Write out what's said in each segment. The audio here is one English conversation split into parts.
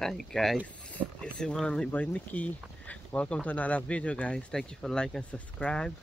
Hi guys, it's one only by Nikki. Welcome to another video guys. Thank you for like and subscribe.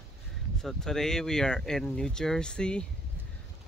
So today we are in New Jersey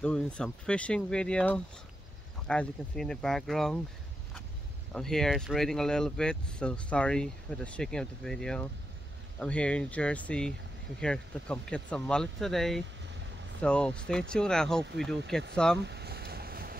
doing some fishing videos As you can see in the background, I'm here, it's raining a little bit, so sorry for the shaking of the video. I'm here in New Jersey. We're here to come get some mullet today. So stay tuned, I hope we do get some.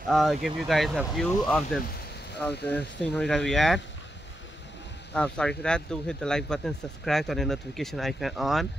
Uh, give you guys a view of the of the scenery that we had. I'm sorry for that. Do hit the like button, subscribe, turn the notification icon on.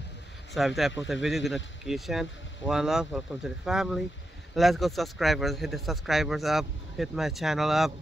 So every time I post a video, get notification. One love, welcome to the family. Let's go subscribers. Hit the subscribers up. Hit my channel up.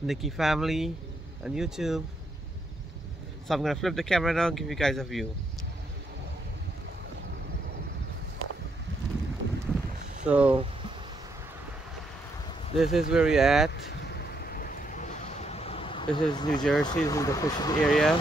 Nickey Family on YouTube. So I'm gonna flip the camera now and give you guys a view. So this is where we're at. This is New Jersey, this is the fishing area.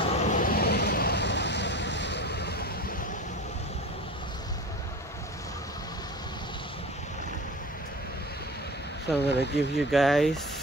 So I'm gonna give you guys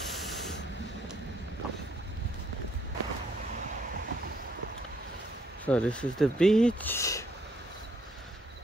So this is the beach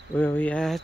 where we at.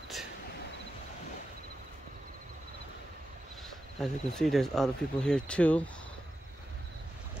As you can see there's other people here too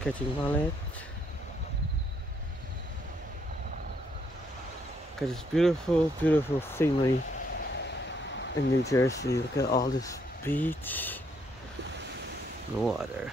catching mullet. At this beautiful, beautiful scenery in New Jersey. Look at all this beach and water.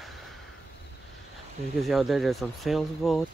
you can see out there, there's some sailboat.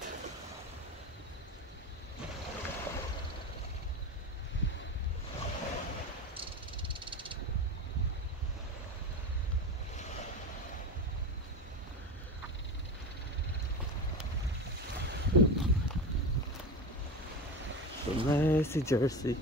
Nice Jersey.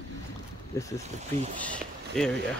This is the beach area.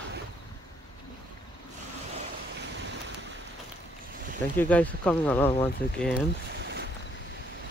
Thank you guys for coming along once again.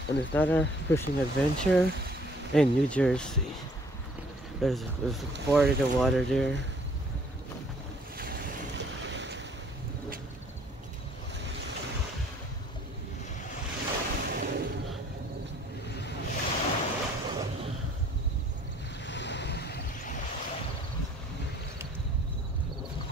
And it's another fishing adventure in New Jersey. There's, there's a part of the water there.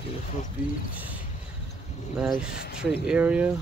Beautiful beach. Nice tree area.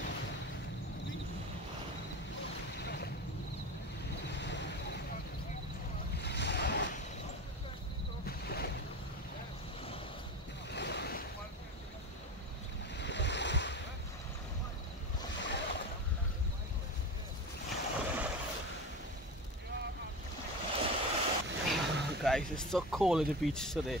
Guys. It's so cold at the beach today.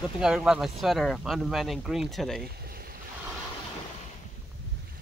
Good thing I brought my sweater. I'm the man in green today.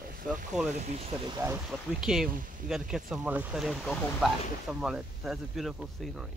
It's so cold at the beach today, guys. But we came. We got to catch some mullet today and go home back with some mullet. That's a beautiful scenery.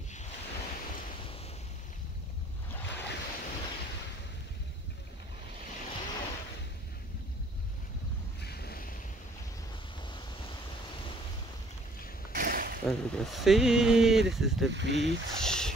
As you can see, this is the beach.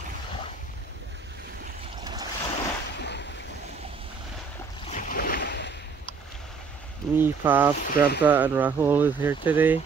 Grandpa, and Rahul is here today.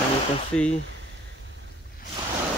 And you can see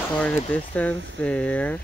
far in the distance there,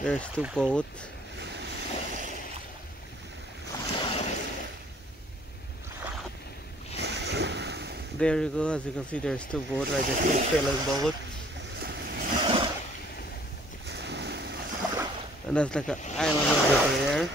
there's two boats. There you go, as you can see there's two boats there, two sailing boats. And there's like an island over there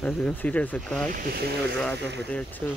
As you can see there's a guy fishing rods over there too.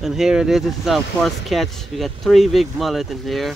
And here it is, this is our first catch. We got three big mullet in here.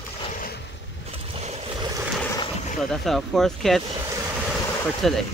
So that's our first catch for today.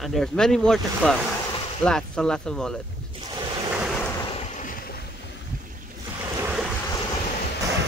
And there's many more to come. Lots and lots of mullet.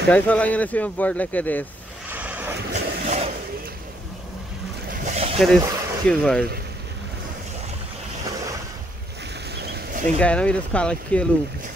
Guys, how long gonna see on board like this? Look at this cute bird. In Guyana we just call it Kielu.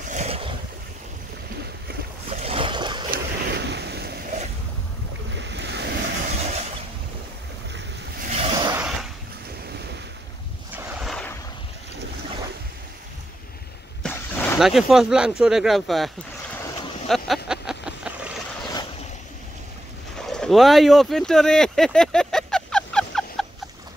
Like your first blank through the grandpa. Why you open today?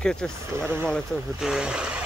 Get just a lot of mullets over there.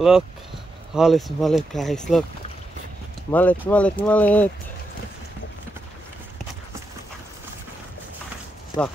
Look, all this mullet guys, look. Mullet, mullet, mullet. Look.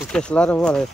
We catch a lot of mullets.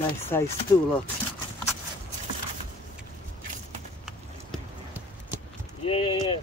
Nice size too, look. Yeah, yeah, yeah.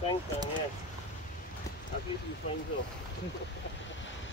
Thanks, man, yeah. At least you find so.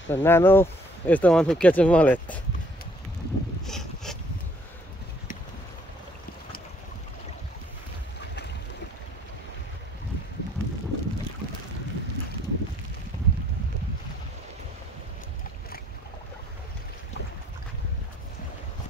So Nano is the one who catches mullet.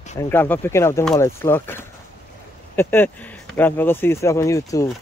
And Grandpa picking up the mullets, look. Grandpa go see yourself on YouTube.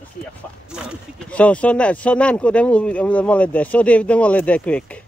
I see a fat man it up. So, so, Nan, so Nan could they move um, the mullet there. So Dave the mullet there quick.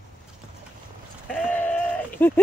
Hey! Look,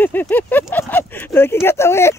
he get away.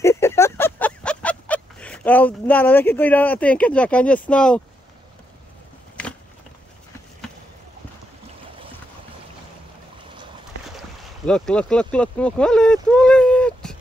oh, Nana, make it go down. I think Jack and just now. Look, look, look, look, look, mullet, mullet.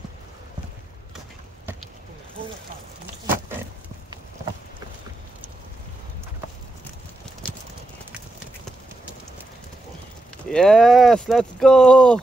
Yes, let's go.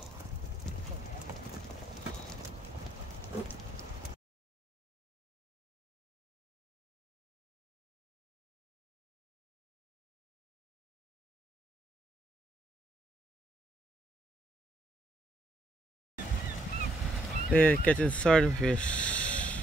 They're catching swordfish.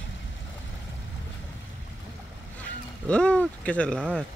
Look, catch a lot.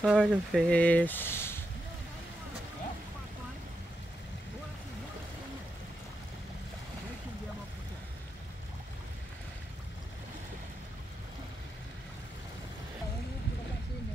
Swordfish.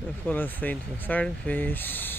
They're full of Saint for swordfish.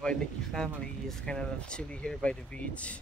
My Nickey family is kind of chilly here by the beach.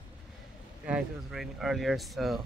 Guys, it was raining earlier, so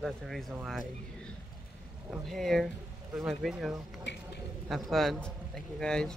that's, the reason why I'm here doing my video. Have fun. Thank you guys.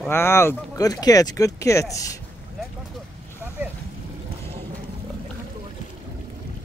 Wow, good catch, good catch.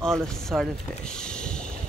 All the fish.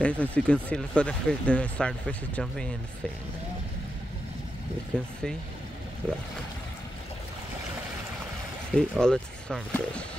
As you can see, look at the fish, the is jumping in the fin. You can see, look. See, all the sardine fish.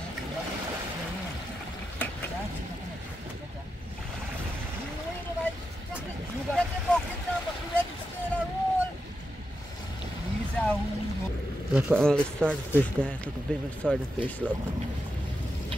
Look at all the sardine fish guys, look at big big sardine fish, look.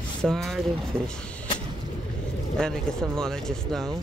Sardine fish. And we get some mullet just now.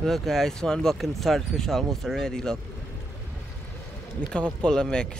Look guys, one bucket sardine fish almost already, look. Look how pull a make,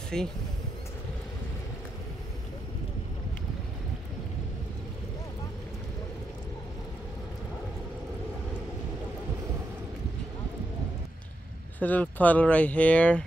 little puddle right here.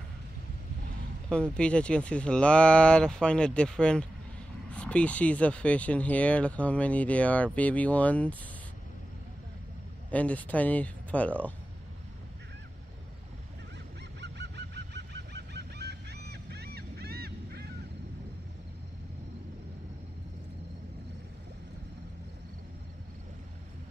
From the beach, as you can see, there's a lot of different species of fish in here. Look how many there are, baby ones. And this tiny puddle.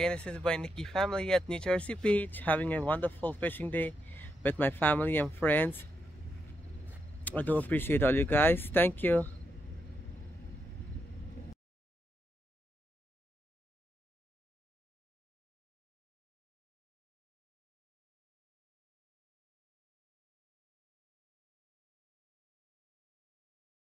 Again, this is by Nickey family at New Jersey Beach, having a wonderful fishing day with my family and friends. I do appreciate all you guys. Thank you.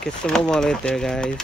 Get some more mullet there, guys.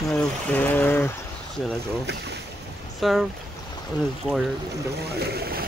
Guy over there is gonna go serve on his border in the water.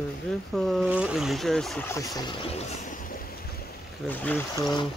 So beautiful in New Jersey fishing guys. The beautiful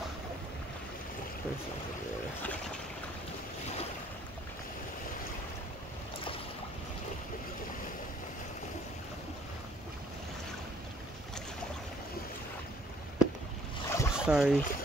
fish over there. Sorry.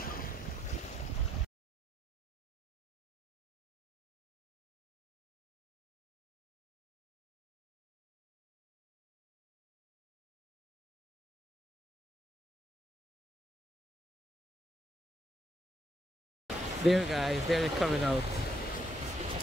There guys, they're coming out.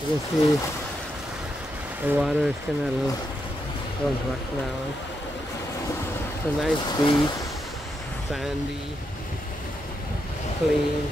You can see the water is kind of a little back now. It's a nice beach, sandy, clean.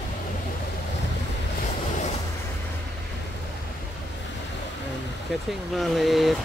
And catching mullet.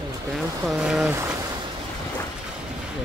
And grandpa So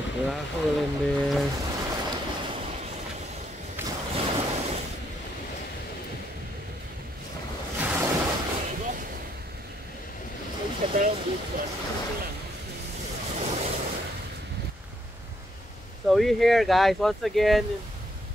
we're here guys once again in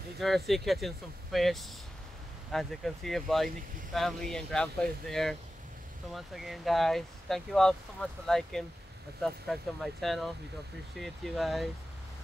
New Jersey catching some fish. As you can see by Nickey family and grandpa is there. So once again guys, thank you all so much for liking and subscribe to my channel. We do appreciate you guys.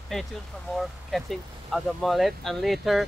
Stay tuned for more catching other mullet and later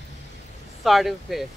sardine fish.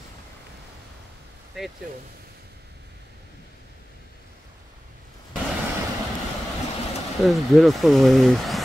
Stay tuned. There's beautiful waves.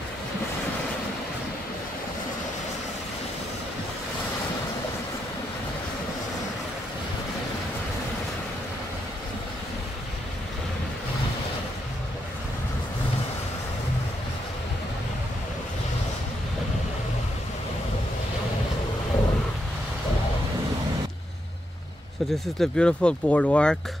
This is the beautiful boardwalk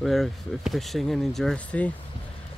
we're fishing in New Jersey.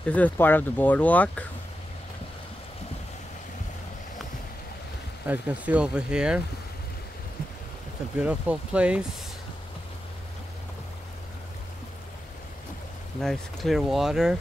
This is part of the boardwalk. As you can see over here, it's a beautiful place. Nice clear water.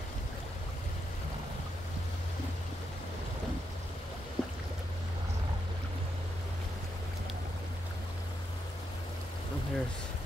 Here's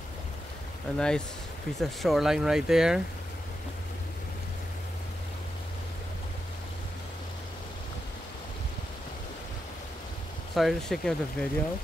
a nice piece of shoreline right there. Sorry to shake up the video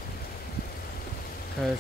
because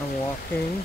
I'm walking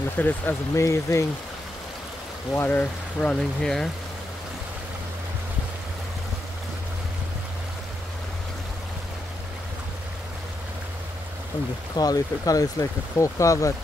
Look at this amazing water running here. And they call it, they call it like a coca, but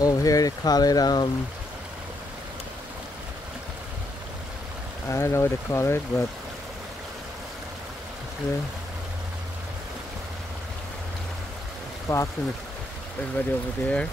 over here they call it um I don't know what they call it, but yeah. Fox and everybody over there.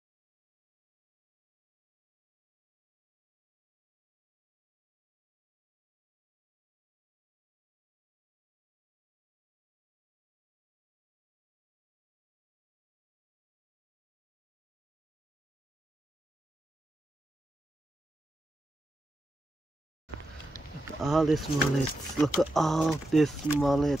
All this mullets. Look at all this mullet.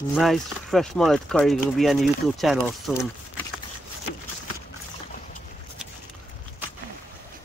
Nice fresh mullet curry will be on YouTube channel soon.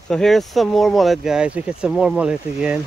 So here's some more mullet guys. We get some more mullet again.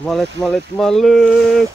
Mullet, mullet, mullet.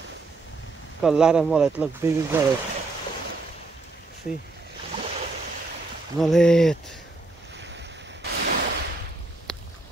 Got a lot of mullet. Look, big mullet. See? Mullet.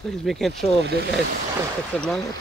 So he's making show of the guys. That's a mullet.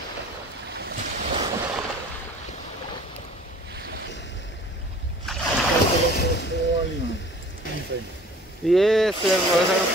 Yes, sir. Walang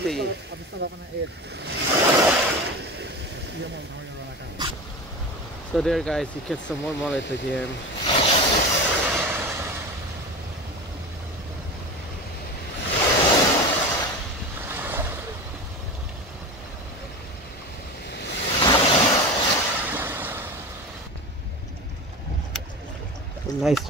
plenty. So there guys, you get some more mullet again.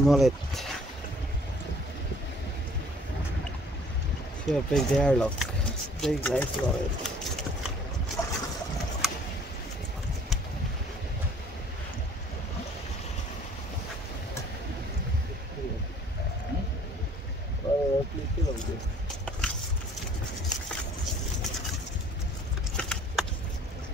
Mullet. See how big look. Big, nice mullet.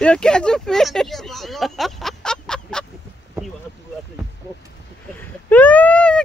You catch a fish! you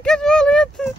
catch mullet!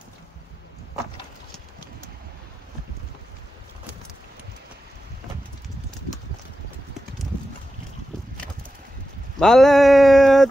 Mullet!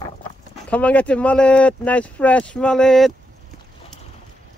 Come and get your mullet. Nice fresh mullet.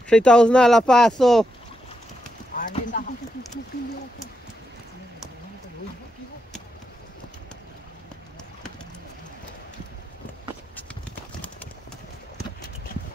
$3,000 paso.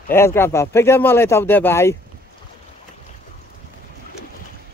Yes, Grandpa. Pick that mullet up there, bye.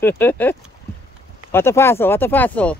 what the paso? What the paso?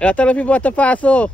Yeah, tell the people what the paso.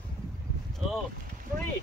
Oh, free.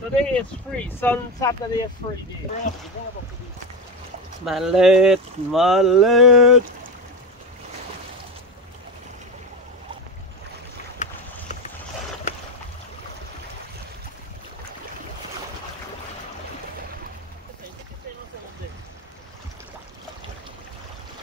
Today is free. Sun Saturday is free day. Mullet, mullet.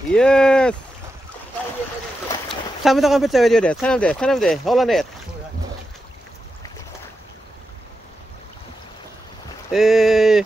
Yes. Stand up and picture with you there. Stand up there. Stand up there. Hold on it. Hey.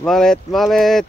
Mullet, mullet.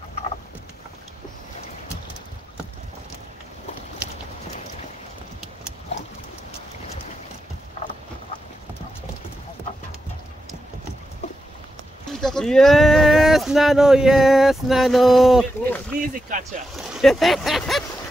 Yes, Nano, yes, Nano. It's easy catcher.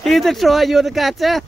He's the Troy, you're the catcher.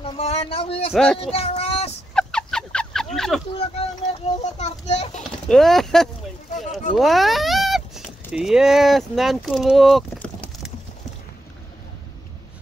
naman, nawias Right. kami na, Ras! Ay, tulak ka na nagluwa tarde! what? Yes, Nankuluk.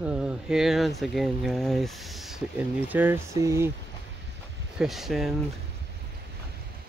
So here once again, guys, in New Jersey, fishing,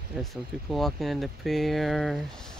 There's some people walking in the piers.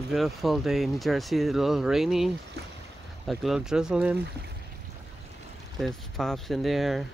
A beautiful day in New Jersey, a little rainy, like a little drizzling. There's Pops in there,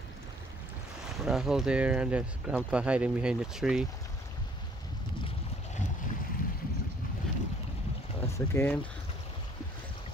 Rahul there, and there's Grandpa hiding behind the tree. Once again,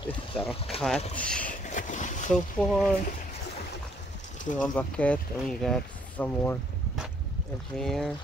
this is our catch so far. This is one bucket, and we got some more in here.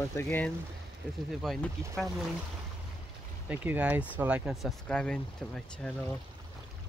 Once again. This is it by Nickey family. Thank you guys for liking and subscribing to my channel.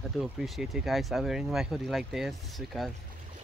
I do appreciate you guys I'm wearing my hoodie like this because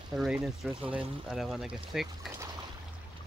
the rain is drizzling I don't want to get sick.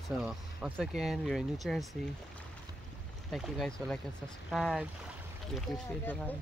So once again we're in New Jersey. Thank you guys for liking and subscribe. We appreciate the love.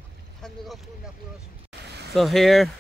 So here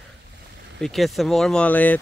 we get some more mullet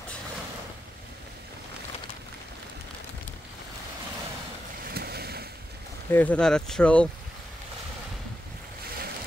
Here's another troll.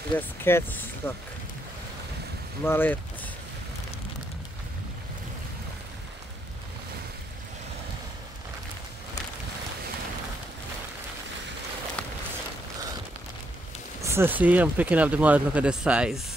Just catch, look, mullet. So see, I'm picking up the mullet, look at the size.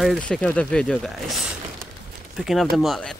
Sorry to shaking up the video guys. Picking up the mullet.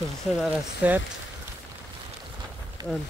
This is another set and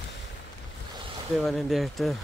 they went in there to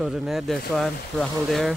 show the net. There's one, Rahul there.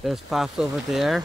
There's Pops over there.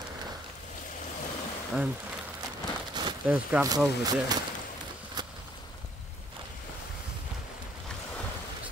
And there's Grandpa over there.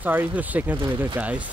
Sorry for shaking the video guys.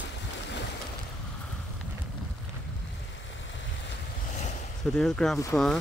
So there's Grandpa.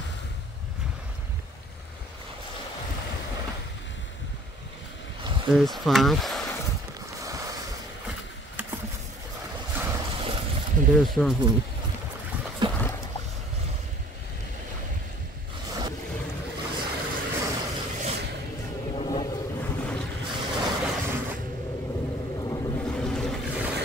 There's Pops. And there's Rahul.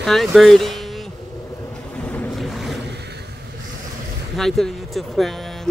Hi Birdie! Hi to the YouTube fans!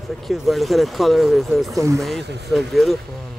It's a cute bird, look at the color of it, it's so amazing, so beautiful.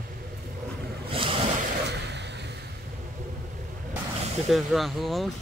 There's Rahul.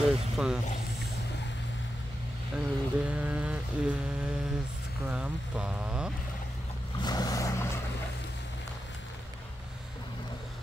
There's Pops. And there is Grandpa.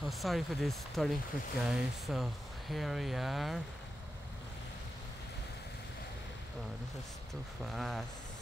Oh, sorry for this turning quick, guys. So here we are. Oh, this is too fast.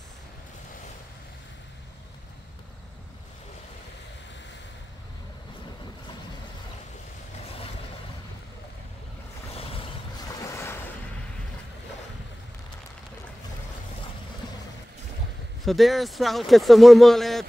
So there's Rahul get some more mullet.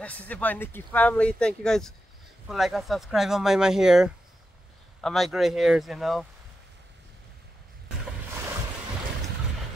This is my Nickey family. Thank you guys for like and subscribe on my, my hair. On my gray hairs, you know.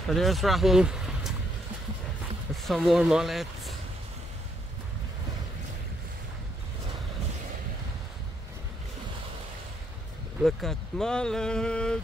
So there's Rahul. With some more mullet. Look at mullet.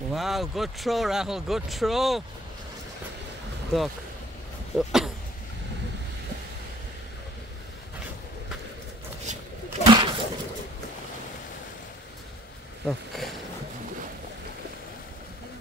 Wow, good throw, Rahul, good throw. Look. Look.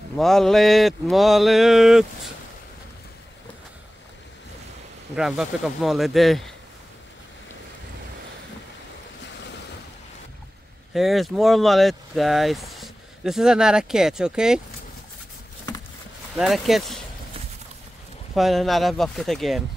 Mullet, mullet. Grandpa pick up mullet there. Here's more mullet, guys. This is another catch, okay? Another catch find another bucket again.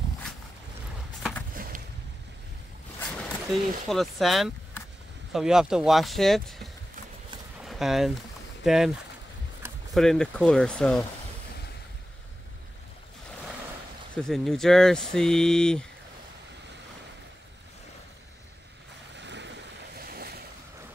See, it's full of sand, so you have to wash it and then put it in the cooler. So this is in New Jersey.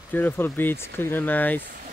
Beautiful beach, clean and nice.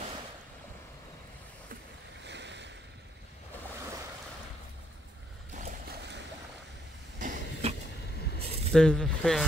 There's a ferry.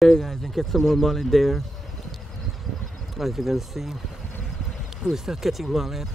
There guys, and get some more mullet there. As you can see, we're still catching mullet.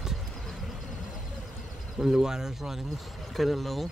And the water is running kind of low.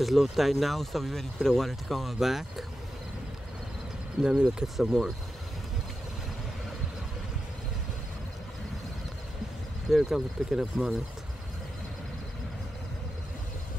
It's low tide now, so we're waiting for the water to come back. Then we'll catch some more. Here comes picking up mullet.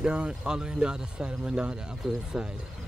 They're all all the way on the other side, I'm on the other opposite side.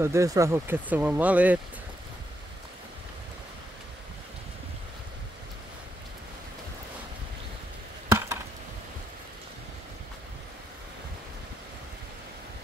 So this Rahul some mullet.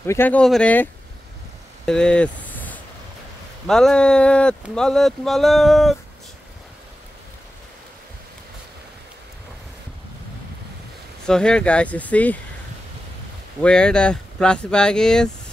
We can go over there. It is mullet, mullet, mullet. So here guys, you see where the plastic bag is?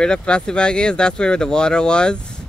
Where the plastic bag is that's where the water was.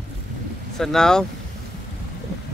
So now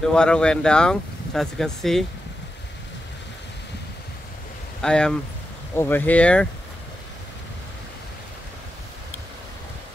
the water went down. As you can see I am over here.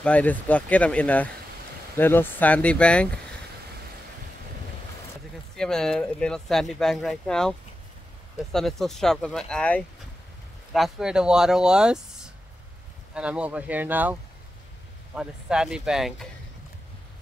By this bucket I'm in a little sandy bank. As you can see I'm in a little sandy bank right now. The sun is so sharp in my eye. That's where the water was. And I'm over here now on the sandy bank.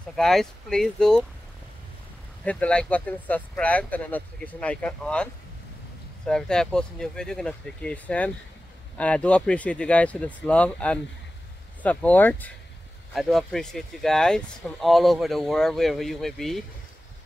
So guys, please do hit the like button, subscribe, and the notification icon on. So every time I post a new video, get notification. And I do appreciate you guys for this love and support. I do appreciate you guys from all over the world, wherever you may be.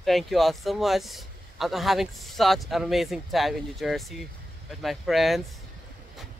Thank you all so much. I'm having such an amazing time in New Jersey with my friends,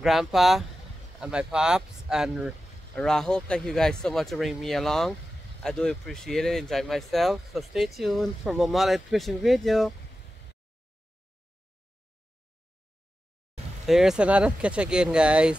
grandpa, and my pops, and Rahul, thank you guys so much for bringing me along. I do appreciate it, enjoy myself. So stay tuned for more mullet fishing video. Here's another catch again guys.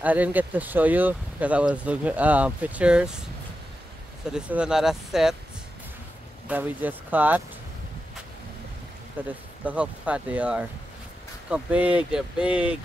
I didn't get to show you because I was looking um, pictures. So this is another set that we just caught. So this, look how fat they are. Look how big, they're big.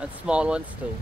And small ones too.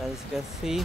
As you can see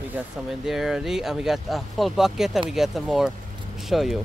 we got some in there already and we got a full bucket and we got some more to show you.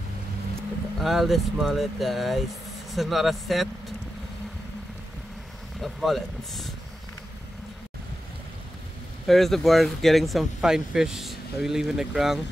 All this mullet guys it's another set of mullets. Here's the bird getting some fine fish that we leave in the ground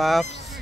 Pops.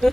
so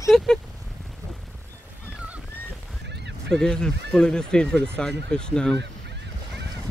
guys, I'm pulling this in for the sardine fish now. I'm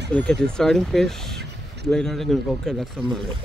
Gonna catch the sardine fish. Later I'm gonna go collect some mullet.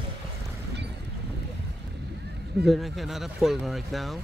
They're making another pull right now.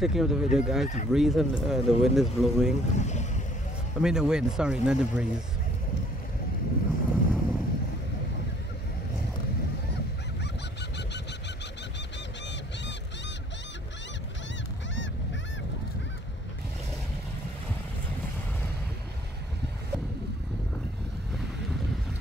Taking up the video guys. The breeze and uh, the wind is blowing. I mean the wind, sorry, not the breeze.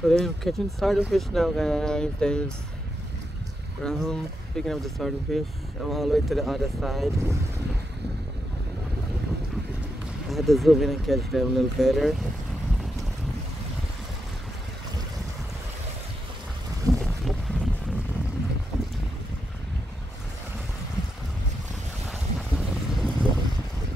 So they're catching fish now guys. There's Rahul picking up the fish. I'm all the way to the other side. To zoom in and catch them a little better.